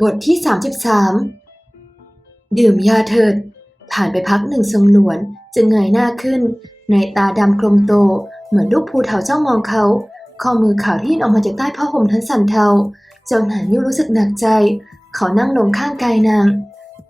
บทที่ 33 ดื่มยาเถิด ผ่านไปพักหนึ่งทรงหลวนจึงเงยหน้าขึ้น ในตาดำกลมโต เหมือนลูกภูเถาเจ้ามองเขา ข้อมือขาวที่ยื่นออกมาจากใต้ผ้าห่มทั้นสั่นเทาเจ้าหนานยุรู้สึกหนักใจ เขานั่งลงข้างกายนาง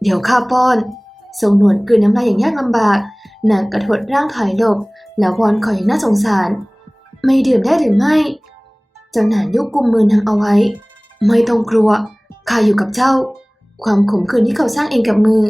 เดี๋ยวข้าป้อน ทรงหนวนกลืนน้ำลายอย่างยากลำบากนางกระทดร่างถอยหลบ แล้ววอนขออย่างน่าสงสาร ไม่ดื่มได้หรือไม่เจ้าหนานยุกุมมือนางเอาไว้ ไม่ต้องกลัว ข้าอยู่กับเจ้า ความขมขื่นที่เขาสร้างเองกับมือ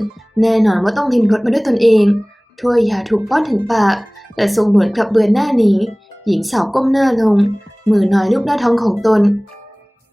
แน่นอนว่าต้องริมรถมาด้วยตนเองถ้วยยาถูกป้อนถึงปากแต่ทรงหนวนกลับเบือนหน้าหนีหญิงสาวก้มหน้าลง มือน้อยลูบหน้าท้องของตน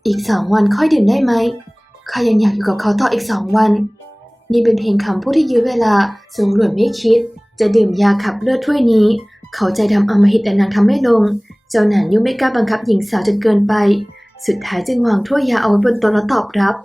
อีกสองวันค่อยดื่มได้ไหมข้ายังอยากอยู่กับเขาต่ออีกสองวัน นี่เป็นเพียงคำพูดที่ยื้อเวลาทรงหลวนไม่คิด จะดื่มยาขับเลือดถ้วยนี้ เขาใจดำอมหิตแต่นางทำไม่ลง เจ้าหนานยุ่งไม่กล้าบังคับหญิงสาวจนเกินไป สุดท้ายจึงวางถ้วยยาเอาไว้บนโต๊ะแล้วตอบรับ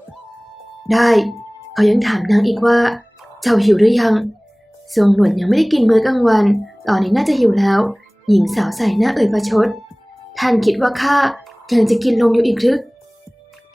ได้เขายังถามนางอีกว่า เจ้าหิวหรือยังทรงหลวนยังไม่ได้กินมื้อกลางวัน ตอนนี้น่าจะหิวแล้ว หญิงสาวใส่หน้าเอ่ยประชด ท่านคิดว่าข้ายังจะกินลงอยู่อีกหรือ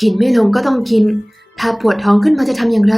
กินไม่ลงก็ต้องกิน ถ้าปวดท้องขึ้นมาจะทำอย่างไร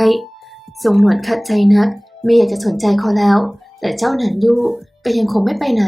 ทรงหนวดขัดใจนัก ไม่อยากจะสนใจเขาแล้ว แต่เจ้าหนันยู่ก็ยังคงไม่ไปไหน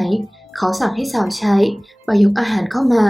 เขาสั่งให้สาวใช้ไปยกอาหารเข้ามา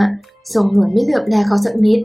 ทรงหนวดไม่เหลือบแลเขาสักนิด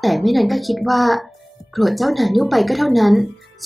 แต่ไม่นานก็คิดว่าโกรธเจ้าหนานยู่ไปก็เท่านั้น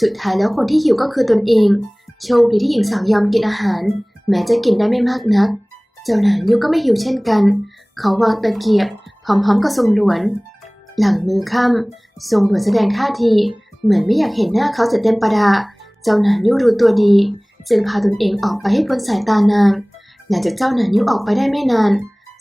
สุดท้ายแล้วคนที่หิวก็คือตนเอง โชคดีที่หญิงสาวยอมกินอาหาร แม้จะกินได้ไม่มากนัก เจ้าหนานยู่ก็ไม่หิวเช่นกัน เขาวางตะเกียบ พร้อมๆกับทรงหลวน หลังมือค่ำทรงหลวนแสดงท่าที เหมือนไม่อยากเห็นหน้าเขาจะเต็มประดา เจ้าหนานยู่รู้ตัวดี จึงพาตนเองออกไปให้พ้นสายตานางหลังจากเจ้าหนานยู่ออกไปได้ไม่นาน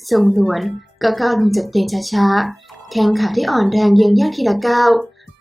ทรงหลวน ก็ก้าวลงจากเตียงช้าๆ แข้งขาที่อ่อนแรงเยียงย่างทีละก้าว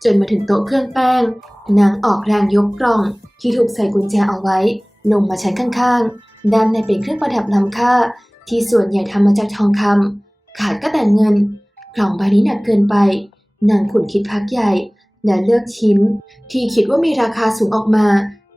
จนมาถึงโต๊ะเครื่องแป้ง นางออกแรงยกกล่อง ที่ถูกใส่กุญแจเอาไว้ ลงมาชั้นข้างๆ ด้านในเป็นเครื่องประดับล้ำค่า ที่ส่วนใหญ่ทำมาจากทองคำขาดก็แต่เงิน กล่องใบนี้หนักเกินไป นางขุนคิดพักใหญ่ และเลือกชิ้น ที่คิดว่ามีราคาสูงออกมา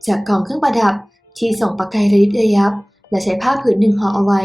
จากกล่องเครื่องประดับ ที่ส่องประกายระยิบระยับ และใช้ผ้าผืนหนึ่งห่อเอาไว้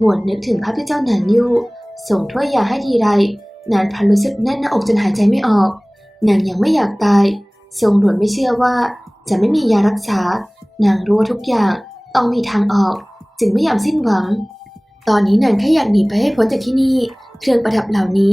หวนนึกถึงภาพที่เจ้าหนานยู่ ส่งถ้วยยาให้ทีไรนานพันรู้สึกแน่นหน้าอกจนหายใจไม่ออกนางยังไม่อยากตาย ทรงหลวนไม่เชื่อว่าจะไม่มียารักษา นางรู้ทุกอย่างต้องมีทางออก จึงไม่ยอมสิ้นหวัง ตอนนี้นางแค่อยากหนีไปให้พ้นจากที่นี่ เครื่องประดับเหล่านี้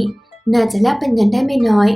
น่าจะแลกเป็นเงินได้ไม่น้อย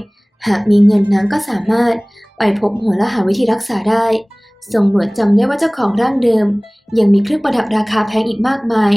หากมีเงินนางก็สามารถไปพบหมอและหาวิธีรักษาได้ ทรงหลวนจำได้ว่าเจ้าของร่างเดิม ยังมีเครื่องประดับราคาแพงอีกมากมาย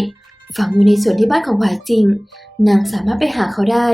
ฝังอยู่ในส่วนที่บ้านของหวายจริง นางสามารถไปหาเขาได้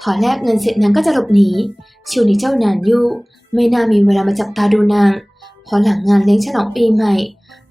พอแลกเงินเสร็จนางก็จะหลบหนีช่วนี้เจ้านานยู่ไม่น่ามีเวลามาจับตาดูนาง พอหลังงานเลี้ยงฉลองปีใหม่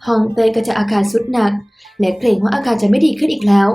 ฮองเตยก็จะอาการสุดหนัก และเกรงว่าอาการจะไม่ดีขึ้นอีกแล้ว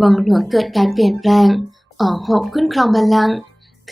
วังหลวงเกิดการเปลี่ยนแปลงอ่องหกขึ้นครองบัลลังก์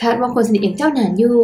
คาดว่าคนสนิทอย่างเจ้าหนานยู่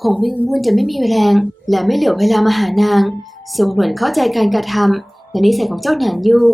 คงวิ่งวุ่นจนไม่มีแรง และไม่เหลือเวลามาหานางทรงหลวนเข้าใจการกระทำและนิสัยของเจ้าหนานยู่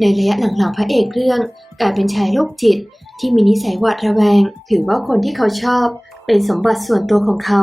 ในระยะหลังๆพระเอกเรื่องกลายเป็นชายโรคจิต ที่มีนิสัยหวาดระแวง ถือว่าคนที่เขาชอบ เป็นสมบัติส่วนตัวของเขา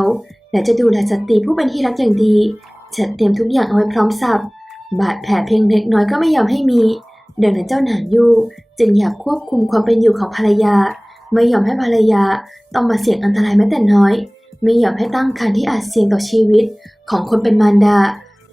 และจะดูแลสตรีผู้เป็นที่รักอย่างดี จัดเตรียมทุกอย่างเอาไว้พร้อมสับบาดแผลเพียงเล็กน้อยก็ไม่ยอมให้มี ดังนั้นเจ้าหนานยูจึงอยากควบคุมความเป็นอยู่ของภรรยา ไม่ยอมให้ภรรยาต้องมาเสี่ยงอันตรายแม้แต่น้อย ไม่ยอมให้ตั้งครรภ์ที่อาจเสี่ยงต่อชีวิตของคนเป็นมารดา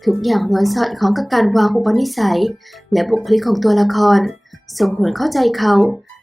ทุกอย่างล้วนสอดคล้องกับการวางอุปนิสัย และบุคลิกของตัวละครทรงหวนเข้าใจเขา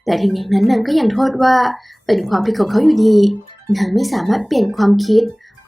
แต่ถึงอย่างนั้นนางก็ยังโทษว่าเป็นความผิดของเขาอยู่ดีนางไม่สามารถเปลี่ยนความคิด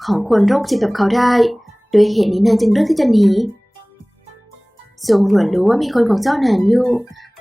ของคนโรคจิตแบบเขาได้ โดยเหตุนี้นางจึงเลือกที่จะหนีทรงหลวนรู้ว่ามีคนของเจ้าหนานยู่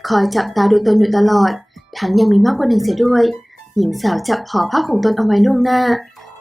คอยจับตาดูตนอยู่ตลอด ทั้งยังมีมากกว่าหนึ่งเสียด้วย หญิงสาวจับห่อผ้าของตนเอาไว้ล่วงหน้า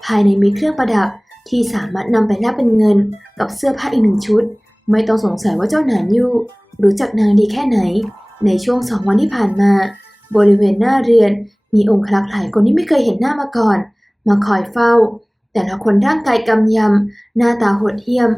ภายในมีเครื่องประดับ ที่สามารถนำไปแลกเป็นเงินกับเสื้อผ้าอีกหนึ่งชุด ไม่ต้องสงสัยว่าเจ้าหนานยู่รู้จักนางดีแค่ไหน ในช่วงสองวันที่ผ่านมา บริเวณหน้าเรือน มีองครักหลายคนที่ไม่เคยเห็นหน้ามาก่อน มาคอยเฝ้า แต่ละคนร่างกายกำยำ หน้าตาโหดเหี้ยม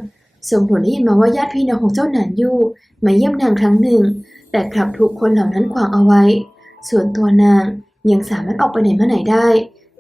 ส่งผลได้ยินมาว่าญาติพี่น้องของเจ้าหนานยู่มาเยี่ยมนางครั้งหนึ่ง แต่กลับถูกคนเหล่านั้นขวางเอาไว้ ส่วนตัวนางยังสามารถออกไปไหนมาไหนได้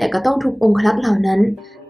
แต่ก็ต้องถูกองครักษ์เหล่านั้น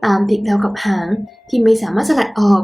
ตามติดราวกับหางที่ไม่สามารถสลัดออก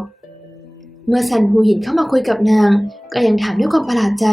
เมื่อซันฮูหินเข้ามาคุยกับนาง ก็ยังถามด้วยความประหลาดใจ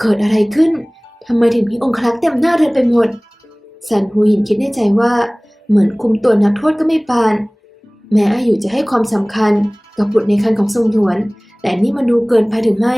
เกิดอะไรขึ้นทำไมถึงมีองครักษ์เต็มหน้าเรือนไปหมดซันฮูหินคิดในใจว่าเหมือนคุมตัวนักโทษก็ไม่ปาน แม้อายุจะให้ความสำคัญกับบุตรในครรภ์ของทรงหลวน แต่นี่มันดูเกินไปหรือไม่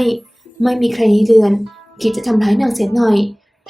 ไม่มีใครในเรือน คิดจะทำร้ายนางเสียหน่อย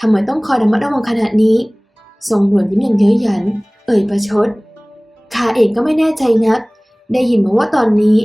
ทำไมต้องคอยระมัดระวังขนาดนี้ ทรงหลวนยิ้มอย่างเย้ยหยัน เอ่ยประชด ข้าเองก็ไม่แน่ใจนัก ได้ยินมาว่าตอนนี้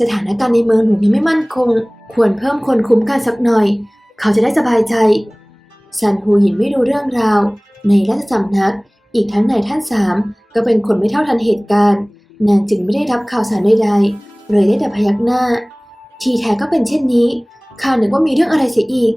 สถานการณ์ในเมืองหลวงยังไม่มั่นคง ควรเพิ่มคนคุ้มกันสักหน่อย เขาจะได้สบายใจ ซันฮูหยินไม่รู้เรื่องราว ในราชสำนัก อีกทั้งนายท่านสามก็เป็นคนไม่เท่าทันเหตุการณ์ นางจึงไม่ได้รับข่าวสารใดๆ เลยได้แต่พยักหน้า ทีแท้ก็เป็นเช่นนี้ ข้านึกว่ามีเรื่องอะไรเสียอีก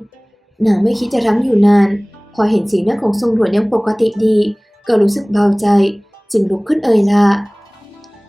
นางไม่คิดจะรั้งอยู่นาน พอเห็นสีหน้าของทรงหลวนยังปกติดี ก็รู้สึกเบาใจ จึงลุกขึ้นเอ่ยลา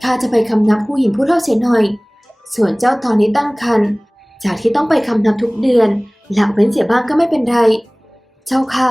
ข้าจะไปคำนับผู้หญิงผู้เท่าเสียหน่อย ส่วนเจ้าตอนนี้ตั้งครรภ์จากที่ต้องไปคำนับทุกเดือนหลักเว้นเสียบ้างก็ไม่เป็นไร เจ้าค่ะ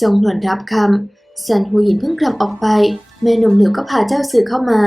ทรงหลวนรับคำซันหูหยินเพิ่งกลับออกไป แม่หนุ่มเหนียวก็พาเจ้าสื่อเข้ามา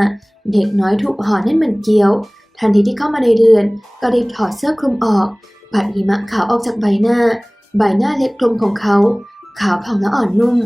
เด็กน้อยถูกห่อแน่นเหมือนเกี๊ยว ทันทีที่เข้ามาในเรือน ก็รีบถอดเสื้อคลุมออกปัดหิมะขาวออกจากใบหน้า ใบหน้าเล็กกลมของเขา ขาวผ่องและอ่อนนุ่ม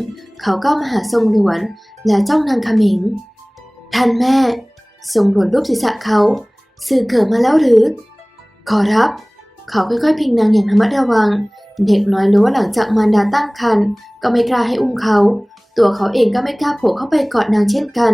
เขาก็มาหาทรงหลวน และจ้องนางขมิง ท่านแม่ ทรงหลวนรูปศีรษะเขา สื่อเกิดมาแล้วหรือ ขอรับ เขาค่อยๆ พิงนางอย่างระมัดระวัง เด็กน้อยรู้ว่าหลังจากมารดาตั้งครรภ์ก็ไม่กล้าให้อุ้มเขา ตัวเขาเองก็ไม่กล้าโผล่เข้าไปกอดนางเช่นกัน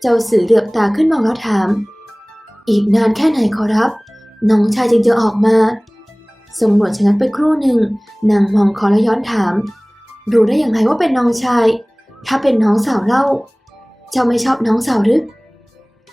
เจ้าสื่อเหลือบตาขึ้นมองแล้วถาม อีกนานแค่ไหนขอรับ น้องชายจึงจะออกมาทรงหนวดชะงักไปครู่หนึ่ง นางมองเขาแล้วย้อนถาม รู้ได้อย่างไรว่าเป็นน้องชาย ถ้าเป็นน้องสาวเล่า เจ้าไม่ชอบน้องสาวหรือ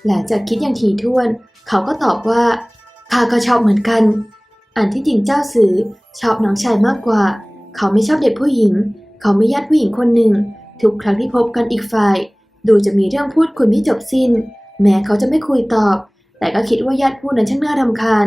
หลังจากคิดอย่างถี่ถ้วน เขาก็ตอบว่าข้าก็ชอบเหมือนกัน อันที่จริงเจ้าสือชอบน้องชายมากกว่า เขาไม่ชอบเด็กผู้หญิง เขาไม่ญาติผู้หญิงคนหนึ่ง ทุกครั้งที่พบกันอีกฝ่าย ดูจะมีเรื่องพูดคุยไม่จบสิ้น แม้เขาจะไม่คุยตอบ แต่ก็คิดว่าญาติผู้นั้นช่างน่ารำคาญ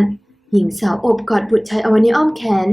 หญิงสาวอบกอดบุตรชายเอาไว้ในอ้อมแขน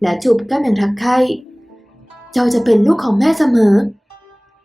และจูบก้ามอย่างรักใคร่ เจ้าจะเป็นลูกของแม่เสมอ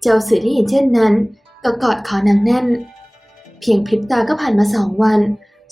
เจ้าสื่อได้เห็นเช่นนั้น ก็กอดคอนางแน่น เพียงพริบตาก็ผ่านมาสองวัน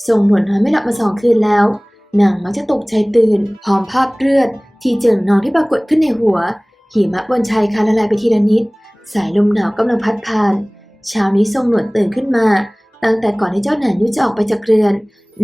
ทรงหนวดนอยไม่หลับมาสองคืนแล้ว นางมักจะตกใจตื่น พร้อมภาพเลือด ที่เจิ่งนองที่ปรากฏขึ้นในหัว หิมะบนชายคาละลายไปทีละนิด สายลมหนาวกำลังพัดผ่าน เช้านี้ทรงหนวดตื่นขึ้นมา ตั้งแต่ก่อนที่เจ้าหนานยุจะออกไปจากเรือน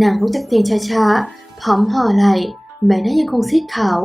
นางลุกจากเตียงช้าๆ พร้อมห่อไหลใบหน้ายังคงซีดขาว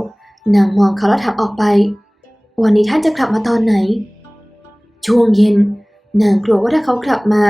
นางมองเขาแล้วถามออกไป วันนี้ท่านจะกลับมาตอนไหน ช่วงเย็น นางกลัวว่าถ้าเขากลับมา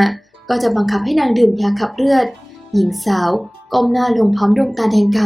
ก็จะบังคับให้นางดื่มยาขับเลือด หญิงสาวก้มหน้าลงพร้อมดวงตาแดงก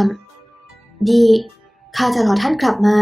ำดีข้าจะรอท่านกลับมา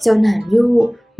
เจ้าหนานยู่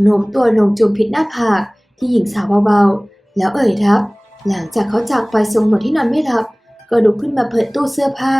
โน้มตัวลงจูบผิดหน้าผากที่หญิงสาวเบาๆ แล้วเอ่ยรับ หลังจากเขาจากไปทรงหมดที่นอนไม่หลับ ก็ลุกขึ้นมาเปิดตู้เสื้อผ้า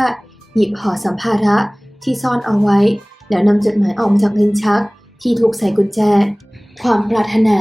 หยิบห่อสัมภาระที่ซ่อนเอาไว้ แล้วนำจดหมายออกมาจากเลิ้นชัก ที่ถูกใส่กุญแจ ความปรารถนา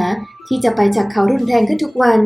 ที่จะไปจากเขารุนแรงขึ้นทุกวัน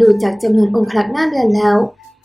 ดูจากจำนวนองค์คลักษ์หน้าเรือนแล้ว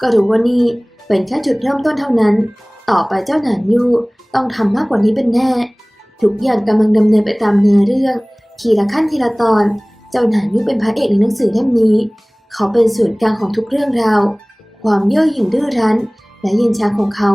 ก็รู้ว่านี่เป็นแค่จุดเริ่มต้นเท่านั้น ต่อไปเจ้าหนานยูต้องทำมากกว่านี้เป็นแน่ ทุกอย่างกำลังดำเนินไปตามเนื้อเรื่อง ทีละขั้นทีละตอน เจ้าหนานยูเป็นพระเอกในหนังสือเล่มนี้ เขาเป็นศูนย์กลางของทุกเรื่องราว ความเย่อหยิ่งดื้อรั้น และเย็นชาของเขา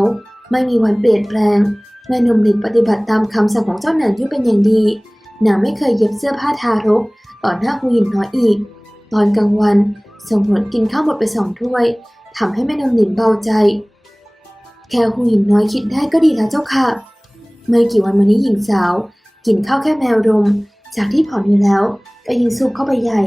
ไม่มีวันเปลี่ยนแปลงแม่นมหลินปฏิบัติตามคำสั่งของเจ้าหนานยูเป็นอย่างดี นางไม่เคยเย็บเสื้อผ้าทารก ต่อหน้าหูหยินน้อยอีก ตอนกลางวันสมผลกินข้าวหมดไปสองถ้วยทำให้แม่นางหลินเบาใจ แค่หูหยินน้อยคิดได้ก็ดีแล้วเจ้าค่ะ ไม่กี่วันมานี้หญิงสาว กินข้าวแค่แมวดม จากที่ผอมอยู่แล้วก็ยิ่งซุปเข้าไปใหญ่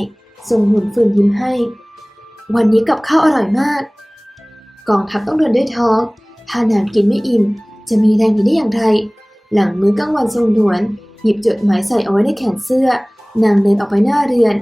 ส่งหุ่นฝืนยิ้มให้ วันนี้กับข้าวอร่อยมาก กองทัพต้องเดินด้วยท้องถ้านางกินไม่อิ่ม จะมีแรงอยู่ได้อย่างไร หลังมื้อกลางวันทรงด่วน หยิบจดหมายใส่เอาไว้ในแขนเสื้อ นางเดินออกไปหน้าเรือน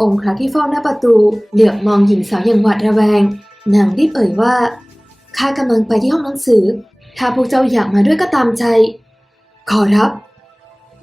องค์พระที่เฝ้าหน้าประตู เหลือบมองหญิงสาวอย่างหวาดระแวง นางรีบเอ่ยว่าข้ากำลังไปที่ห้องหนังสือ ถ้าพวกเจ้าอยากมาด้วยก็ตามใจ ขอรับ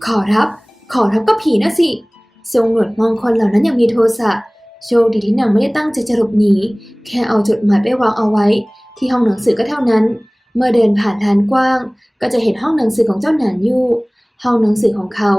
ขอรับ ขอรับก็ผีนะสิ ทรงหนวดมองคนเหล่านั้นอย่างมีโทสะ โชคดีที่นางไม่ได้ตั้งใจจะหลบหนี แค่เอาจดหมายไปวางเอาไว้ ที่ห้องหนังสือก็เท่านั้น เมื่อเดินผ่านลานกว้าง ก็จะเห็นห้องหนังสือของเจ้าหนานยู่ ห้องหนังสือของเขา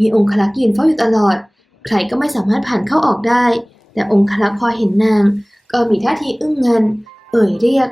มีองคลักษ์ยืนเฝ้าอยู่ตลอด ใครก็ไม่สามารถผ่านเข้าออกได้ แต่องคลักษ์พอเห็นนาง ก็มีท่าทีอึ้งงัน เอ่ยเรียก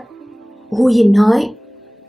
หูยินน้อย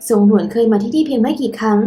ทรงหนวดเคยมาที่นี่เพียงไม่กี่ครั้ง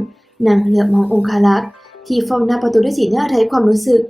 นางเหลือบมององคลักษ์ที่เฝ้าหน้าประตูด้วยสีหน้าไร้ความรู้สึก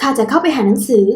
ข้าจะเข้าไปหาหนังสือ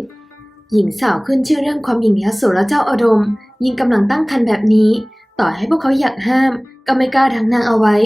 หญิงสาวขึ้นชื่อเรื่องความหญิงยโสและเจ้าอารมณ์ยิ่งกำลังตั้งครรภ์แบบนี้ ต่อให้พวกเขาอยากห้าม ก็ไม่กล้าทังนางเอาไว้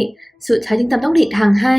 สุดท้ายจึงจำต้องหลีกทางให้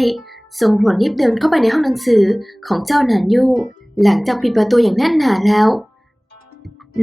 ทรงหวนรีบเดินเข้าไปในห้องหนังสือของเจ้าหนานยู่ หลังจากปิดประตูอย่างแน่นหนาแล้ว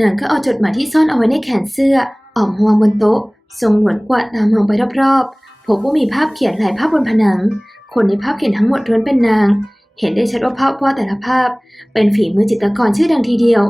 นางก็เอาจดหมายที่ซ่อนเอาไว้ในแขนเสื้อออกมาวางบนโต๊ะ ทรงหวนกวาดตามมองไปรอบๆพบว่ามีภาพเขียนหลายภาพบนผนัง คนในภาพเขียนทั้งหมดล้วนเป็นนาง เห็นได้ชัดว่าภาพวาดแต่ละภาพ เป็นฝีมือจิตรกรชื่อดังทีเดียว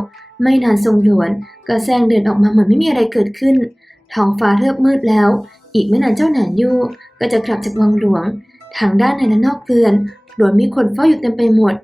ไม่นานทรงหลวนก็แซงเดินออกมาเหมือนไม่มีอะไรเกิดขึ้น ท้องฟ้าเริ่มมืดแล้ว อีกไม่นานเจ้าหนานยู่ก็จะกลับจากวังหลวง ทางด้านในและนอกเรือนล้วนมีคนเฝ้าอยู่เต็มไปหมด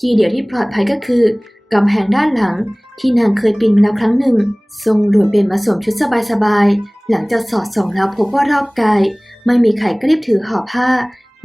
ที่เดียวที่ปลอดภัยก็คือกำแพงด้านหลังที่นางเคยปีนมาแล้วครั้งหนึ่ง ทรงหลวนเปลี่ยนมาสวมชุดสบายๆ หลังจากสอดส่องแล้วพบว่ารอบกายไม่มีใครก็รีบถือห่อผ้า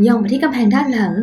ย่องไปที่กำแพงด้านหลัง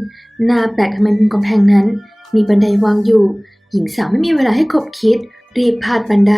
หน้าแปลกทำไมมุมกำแพงนั้น มีบันไดวางอยู่ หญิงสาวไม่มีเวลาให้คบคิด รีบพาดบันได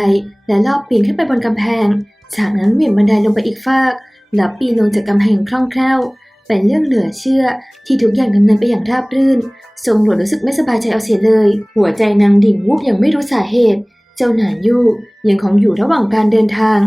และลอบปีนขึ้นไปบนกำแพง จากนั้นเหวี่ยงบันไดลงไปอีกฟาก แล้วปีนลงจากกำแพงคล่องแคล่ว เป็นเรื่องเหลือเชื่อที่ทุกอย่างดำเนินไปอย่างราบรื่นทรงหลวงรู้สึกไม่สบายใจเอาเสียเลย หัวใจนางดิ่งวูบอย่างไม่รู้สาเหตุ เจ้าหนานยู่ยังคงอยู่ระหว่างการเดินทาง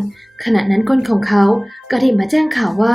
ขณะนั้นคนของเขาก็ได้มาแจ้งข่าวว่า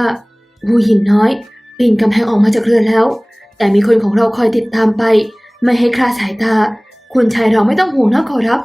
หูหินน้อยปีนกำแพงออกมาจากเรือแล้ว แต่มีคนของเราคอยติดตามไป ไม่ให้คลาสายตา คุณชายเราไม่ต้องห่วงนะขอรับ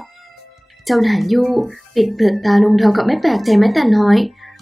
เจ้าหนานยู่ปิดเปลือกตาลงเท่ากับไม่แปลกใจแม้แต่น้อย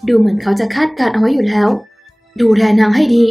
ดูเหมือนเขาจะคาดการณ์เอาไว้อยู่แล้ว ดูแลนางให้ดี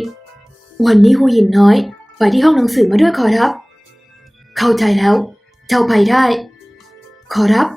วันนี้หูหยินน้อย ไปที่ห้องหนังสือมาด้วยขอรับ เข้าใจแล้ว เจ้าไปได้ ขอรับ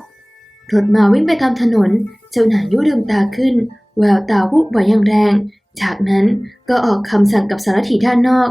รถมาวิ่งไปตามถนน เจ้าหนายู่ลืมตาขึ้น แววตาวูบไหวอย่างแรง จากนั้นก็ออกคำสั่งกับสารถีด้านนอก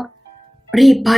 รีบไป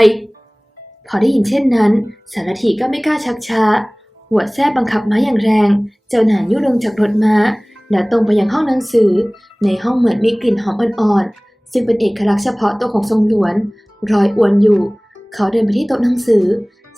พอได้ยินเช่นนั้น สารถีก็ไม่กล้าชักช้า หัวแท้บังคับม้าอย่างแรง เจ้าหนานยู่ลงจากรถม้าแล้วตรงไปยังห้องหนังสือ ในห้องเหมือนมีกลิ่นหอมอ่อนๆ ซึ่งเป็นเอกลักษณ์เฉพาะตัวของทรงหลวน รอยอวนอยู่ เขาเดินไปที่โต๊ะหนังสือ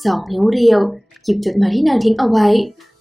สองนิ้วเรียว หยิบจดหมายที่นางทิ้งเอาไว้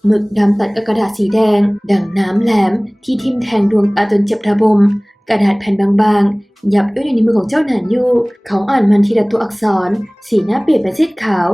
หมึกดำตัดกระดาษสีแดง ดังน้ำแหลม ที่ทิ่มแทงดวงตาจนเจ็บระบม กระดาษแผ่นบางๆหยับด้วยในมือของเจ้าหนานยูเขาอ่านมันทีละตัวอักษร สีหน้าเปลี่ยนเป็นซีดขาว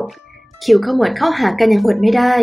คิ้วขมวดเข้าหากันอย่างอดไม่ได้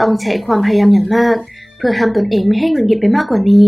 ต้องใช้ความพยายามอย่างมาก เพื่อห้ามตนเองไม่ให้หงุดหงิดไปมากกว่านี้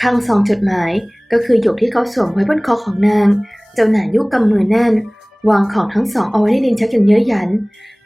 ข้างซองจดหมาย ก็คือหยกที่เขาสวมไว้บนคอของนาง เจ้าหนายุกำมือแน่น วางของทั้งสองเอาไว้ในดินชักอย่างเยื้อหยัน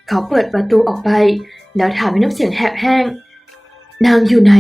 เขาเปิดประตูออกไป แล้วถามด้วยน้ำเสียงแหบแห้ง นางอยู่ไหน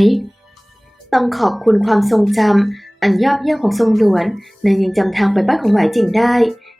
ต้องขอบคุณความทรงจำอันยอดเยี่ยมของทรงหลวนนางยังจำทางไปบ้านของหวายจิงได้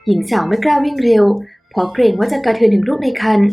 หญิงสาวไม่กล้าวิ่งเร็วเพราะเกรงว่าจะกระเทือนถึงลูกในครรภ์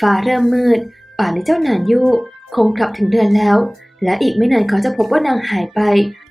ฟ้าเริ่มมืด ป่านในเจ้าหนานยู่คงกลับถึงเดือนแล้ว และอีกไม่นานเขาจะพบว่านางหายไป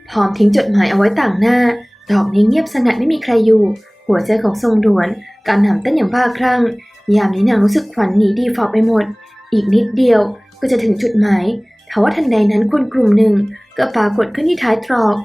พร้อมทิ้งจดหมายเอาไว้ต่างหน้าดอกนี้เงียบสงัดไม่มีใครอยู่ หัวใจของทรงหลวน การหนำเต้นอย่างบ้าคลั่ง ยามนี้นางรู้สึกขวัญหนีดีฟอบไปหมด อีกนิดเดียวก็จะถึงจุดหมายทว่าทันใดนั้นคนกลุ่มหนึ่งก็ปรากฏขึ้นที่ท้ายตรอก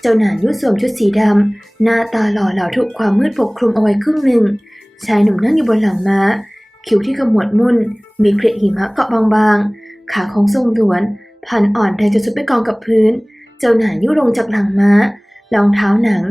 เจ้าหนานยุ่สวมชุดสีดำ หน้าตาหล่อเหลาถูกความมืดปกคลุมเอาไว้ครึ่งหนึ่ง ชายหนุ่มนั่งอยู่บนหลังม้า คิ้วที่ขมวดมุ่น มีเกล็ดหิมะเกาะบางๆ ขาของทรงหลวน พันอ่อนแรงจนสุดไปกองกับพื้น เจ้าหนานยุ่ลงจากหลังม้ารองเท้าหนัง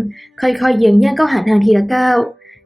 ค่อยๆเยื้องแย่งเข้าหานางทีละก้าว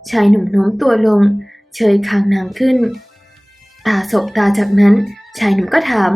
ชายหนุ่มโน้มตัวลง เชยคางนางขึ้น ตาสบตาจากนั้น ชายหนุ่มก็ถาม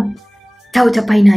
เจ้าจะไปไหน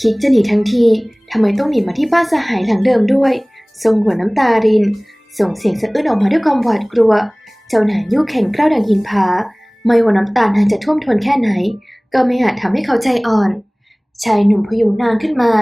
คิดจะหนีทั้งทีทำไมต้องหนีมาที่บ้านสหายหลังเดิมด้วย ทรงหัวน้ำตาริน ส่งเสียงสะอื้นออกมาด้วยความหวาดกลัว เจ้าหนานยู่แข็งกร้าวดังหินผา ไม่ว่าน้ำตานางจะท่วมท้นแค่ไหน ก็ไม่อาจทำให้เขาใจอ่อน ชายหนุ่มพยุงนางขึ้นมา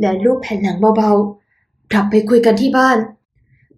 และลูบแผ่นหลังเบาๆ กลับไปคุยกันที่บ้าน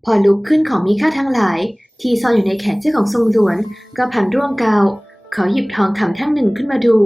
พอลุกขึ้นของมีค่าทั้งหลาย ที่ซ่อนอยู่ในแขนเสื้อของทรงหลวน ก็พันร่วงกาว เขาหยิบทองคำแท่งหนึ่งขึ้นมาดู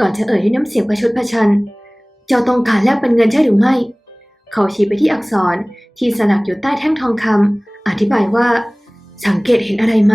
ก่อนจะเอ่ยด้วยน้ำเสียงประชดประชัน เจ้าต้องการแลกเป็นเงินใช่หรือไม่ เขาชี้ไปที่อักษรที่สลักอยู่ใต้แท่งทองคำอธิบายว่า สังเกตเห็นอะไรไหม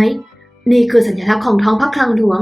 นี่คือสัญลักษณ์ของท้องพระคลังหลวง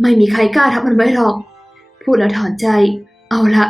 ไม่มีใครกล้าทับมันไว้หรอก พูดแล้วถอนใจ เอาละ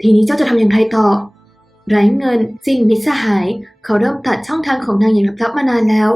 ทีนี้เจ้าจะทำอย่างไรต่อ ไร้เงิน สิ้นมิตรสหาย เขาเริ่มตัดช่องทางของนางอย่างลับๆมานานแล้ว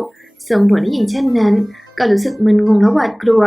ทรงหลวนได้ยินเช่นนั้น ก็รู้สึกมึนงงและหวาดกลัว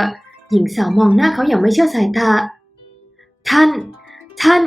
หญิงสาวมองหน้าเขาอย่างไม่เชื่อสายตา ท่าน ท่าน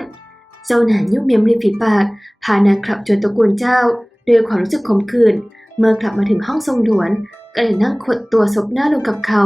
เจ้าหนานยุ่งเมียมริมฝีปาก พานางกลับจนตระกูลเจ้าด้วยความรู้สึกขมขื่นเมื่อกลับมาถึงห้องทรงหลวน ก็เลยนั่งขดตัวซบหน้าลงกับเขา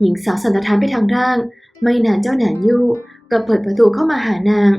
หญิงสาวสันตทานไปทางร่าง ไม่นานเจ้าหนานยู่ก็เปิดประตูเข้ามาหานาง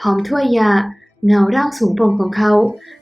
พร้อมถ้วยยา เงาร่างสูงโปร่งของเขา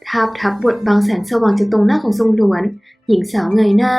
ทาบทับบทบางแสงสว่างจากตรงหน้าของทรงหลวน หญิงสาวเงยหน้า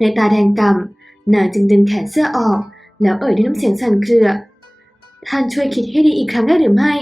ในตาแดงกำนางจึงดึงแขนเสื้อออก แล้วเอ่ยด้วยน้ำเสียงสั่นเครือ ท่านช่วยคิดให้ดีอีกครั้งได้หรือไม่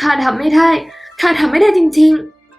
ข้าทำไม่ได้ข้าทำไม่ได้จริง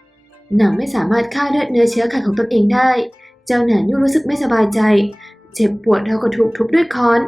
ๆนางไม่สามารถฆ่าเลือดเนื้อเชื้อไขของตนเองได้ เจ้าหนานยู่รู้สึกไม่สบายใจ เจ็บปวดเท่ากับถูกทุบด้วยค้อน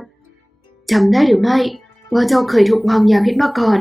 จำได้หรือไม่ว่าเจ้าเคยถูกวางยาพิษมาก่อน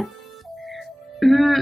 อืม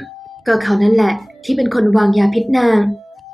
ก็เขานั่นแหละ ที่เป็นคนวางยาพิษนาง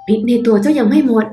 พิษในตัวเจ้ายังไม่หมด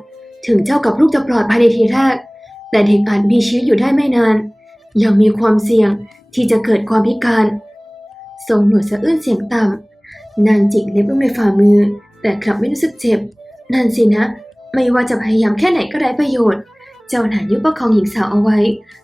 ถึงเจ้ากับลูกจะปลอดภัยในทีแรก แต่เด็กอาจมีชีวิตอยู่ได้ไม่นาน ยังมีความเสี่ยงที่จะเกิดความพิการ ทรงหนวดสะอื้นเสียงต่ำนางจิกเล็บลงในฝ่ามือ แต่กลับไม่รู้สึกเจ็บ นั่นสินะ ไม่ว่าจะพยายามแค่ไหนก็ไร้ประโยชน์ เจ้าหนานยุบประคองหญิงสาวเอาไว้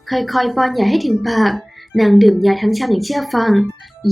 ค่อยๆป้อนยาให้ถึงปาก นางดื่มยาทั้งชำอย่างเชื่อฟัง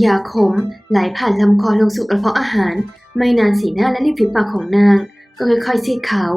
ยาขมไหลผ่านลำคอลงสู่กระเพาะอาหาร ไม่นานสีหน้าและริมฝีปากของนาง ก็ค่อยๆซีดขาว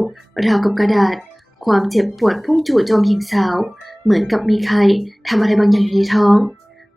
ราวกับกระดาษ ความเจ็บปวดพุ่งจู่โจมหญิงสาว เหมือนกับมีใครทำอะไรบางอย่างอยู่ในท้อง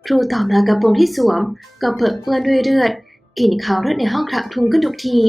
ครูต่อมากระโปรงที่สวม ก็เปิดเปื้อนด้วยเลือดกลิ่นขาวเลือดในห้องคลักคลุ้งขึ้นทุกที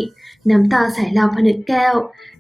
น้ำตาใสราวผนึกแก้ว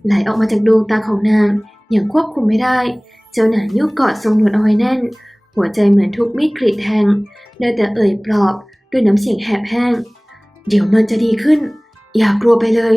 ไหลออกมาจากดวงตาของนาง อย่างควบคุมไม่ได้ เจ้าหนานยุกกอดทรงหนวดเอาไว้แน่น หัวใจเหมือนถูกมีดกรีดแทงได้แต่เอ่ยปลอบด้วยน้ำเสียงแหบแห้ง เดี๋ยวมันจะดีขึ้น อย่ากลัวไปเลย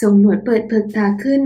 ทรงหนวดเปิดเพิกตาขึ้น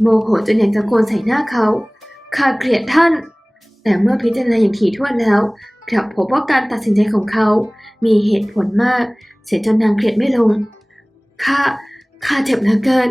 โมโหจนอยากจะโกนใส่หน้าเขาข้าเกลียดท่าน แต่เมื่อพิจารณาอย่างถี่ถ้วนแล้วกลับพบว่าการตัดสินใจของเขา มีเหตุผลมาก เสียจนนางเกลียดไม่ลงข้าข้าเจ็บเหลือเกิน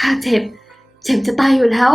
ข้าเจ็บ เจ็บจะตายอยู่แล้ว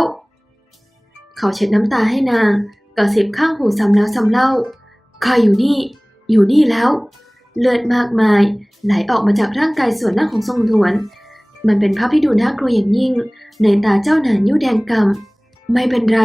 เขาเช็ดน้ำตาให้นาง กระซิบข้างหูซ้ำแล้วซ้ำเล่าข้าอยู่นี่ อยู่นี่แล้ว เลือดมากมาย ไหลออกมาจากร่างกายส่วนล่างของทรงหลวน มันเป็นภาพที่ดูน่ากลัวอย่างยิ่ง ในตาเจ้าหนานยิ้วแดงกำไม่เป็นไร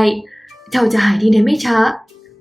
เจ้าจะหายดีในไม่ช้า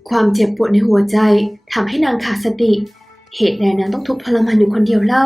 ความเจ็บปวดในหัวใจทำให้นางขาดสติ เหตุใดนางต้องทุกข์ทรมานอยู่คนเดียวเล่า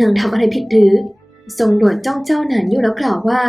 นางทำอะไรผิดหรือ ทรงหลวนจ้องเจ้าหนานยิ้วแล้วกล่าวว่า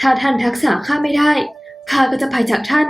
ถ้าท่านรักษาข้าไม่ได้ ข้าก็จะไปจากท่าน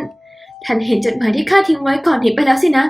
ท่านเห็นจดหมายที่ข้าทิ้งไว้ก่อนหนีไปแล้วสินะ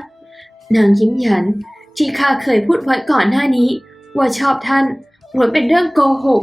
นางยิ้มหยัน ที่ข้าเคยพูดไว้ก่อนหน้านี้ ว่าชอบท่านหวนเป็นเรื่องโกหก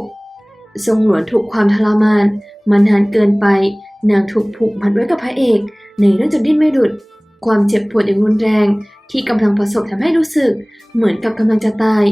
ทรงหลวนถูกความทรมานมานานเกินไป นางถูกผูกมัดไว้กับพระเอก ในเรื่องจนดิ้นไม่หลุด ความเจ็บปวดอย่างรุนแรง ที่กำลังประสบทำให้รู้สึก เหมือนกับกำลังจะตาย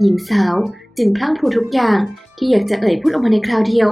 หญิงสาวจึงพลั้งพลูทุกอย่างที่อยากจะเอ่ยพูดออกมาในคราวเดียว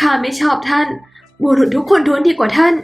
ข้าไม่ชอบท่าน บุรุษทุกคนล้วนดีกว่าท่าน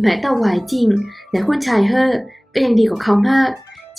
แม้แต่หวายจริง และคุณชายเฮอก็ยังดีกว่าเขามาก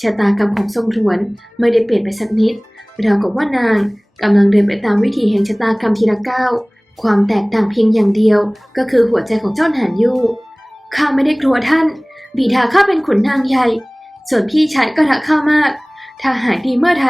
ชะตากรรมของทรงหลวนไม่ได้เปลี่ยนไปสักนิดราวกับว่านางกำลังเดินไปตามวิถีแห่งชะตากรรมทีละก้าวความแตกต่างเพียงอย่างเดียว ก็คือหัวใจของเจ้าหนานยู่ข้าไม่ได้กลัวท่าน บิดาข้าเป็นขุนนางใหญ่ ส่วนพี่ชายก็รักข้ามาก ถ้าหายดีเมื่อใด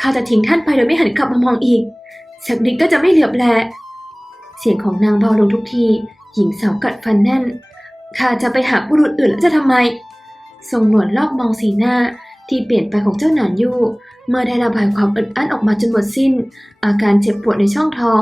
ข้าจะทิ้งท่านไปโดยไม่หันกลับมามองอีก สักนิดก็จะไม่เหลือบแล เสียงของนางเบาลงทุกที หญิงสาวกัดฟันแน่น ข้าจะไปหาบุรุษอื่นแล้วจะทำไม ทรงหนวดลอบมองสีหน้าที่เปลี่ยนไปของเจ้าหนานยู่ เมื่อได้ระบายความอึดอั้นออกมาจนหมดสิ้น อาการเจ็บปวดในช่องท้อง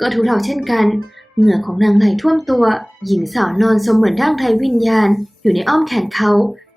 ก็ทุเลาเช่นกัน เหงื่อของนางไหลท่วมตัว หญิงสาวนอนสมเหมือนร่างไทยวิญญาณ อยู่ในอ้อมแขนเขา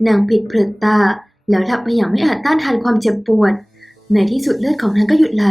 นางปิดเปลือกตา แล้วหลับไปอย่างไม่อาจต้านทานความเจ็บปวด ในที่สุดเลือดของนางก็หยุดไหล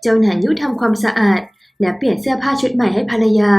เจ้าหนานยู่ทำความสะอาด และเปลี่ยนเสื้อผ้าชุดใหม่ให้ภรรยา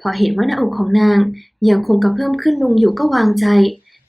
พอเห็นว่าหน้าอกของนางยังคงกระเพิ่มขึ้นลงอยู่ก็วางใจ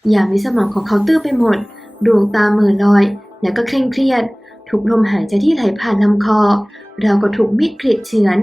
อย่ามในสมองของเขาตื้อไปหมด ดวงตาเหม่อลอย แล้วก็เคร่งเครียด ทุกลมหายใจที่ไหลผ่านลำคอ เราก็ถูกมีดกรีดเฉือน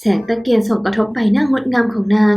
แสงตะเกียงส่งกระทบใบหน้างดงามของนาง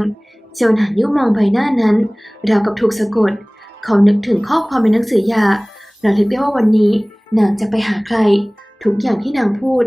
เจ้าหนานยิ้วมองใบหน้านั้น เรากับถูกสะกด เขานึกถึงข้อความในหนังสือยาเระลึกได้ว่าวันนี้นางจะไปหาใคร ทุกอย่างที่นางพูด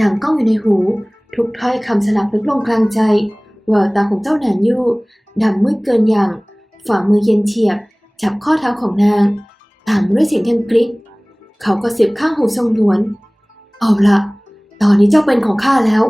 ดังก้องอยู่ในหู ทุกถ้อยคำสลับลึกลงกลางใจ แววตาของเจ้าหนานยู่ดำมืดเกินอย่าง ฝ่ามือเย็นเฉียบ จับข้อเท้าของนาง ถามด้วยเสียงเทมกริกเขาก็เสียบข้างหูทรงหลวนเอาละตอนนี้เจ้าเป็นของข้าแล้ว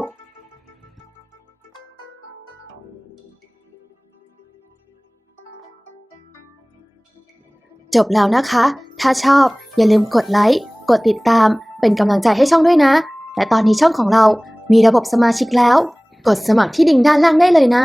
จบแล้วนะคะ ถ้าชอบอย่าลืมกดไลค์ กดติดตามเป็นกำลังใจให้ช่องด้วยนะ และตอนนี้ช่องของเรามีระบบสมาชิกแล้ว กดสมัครที่ดิ่งด้านล่างได้เลยนะ